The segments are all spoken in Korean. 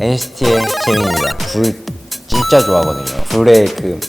NCT의 재민입니다. 굴 진짜 좋아하거든요. 굴의 그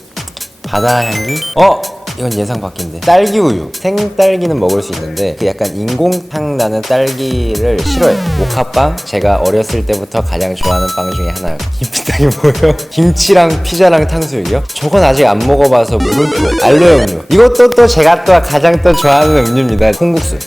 바다 향기? 어? 이건 예상 밖인데 딸기 우유 생딸기는 먹을 수 있는데 그 약간 인공향 나는 딸기를 싫어해요 모카빵 제가 어렸을 때부터 가장 좋아하는 빵 중에 하나예요 김치탕이 뭐예요? 김치랑 피자랑 탕수육이요? 저건 아직 안 먹어봐서 물음표 알로에 음료 이것도 또 제가 또 가장 또 좋아하는 음료입니다 콩국수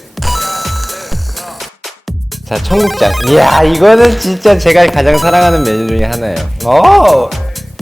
자 청국장 이야 이거는 진짜 제가 가장 사랑하는 메뉴 중에 하나예요 어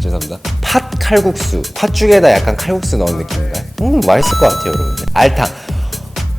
죄송합니다 팥 칼국수 팥죽에다 약간 칼국수 넣은 느낌인가요? 음 맛있을 것 같아요 여러분들 알탕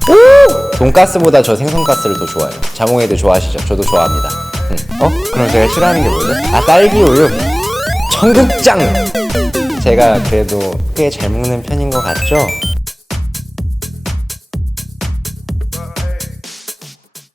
오! 돈가스보다 저 생선가스를 더 좋아해요 장홍이도 좋아하시죠? 저도 좋아합니다 음. 어? 그럼 제가 싫어하는 게 뭐죠? 아 딸기 우유 청국장 제가 그래도 꽤 잘 먹는 편인 것 같죠?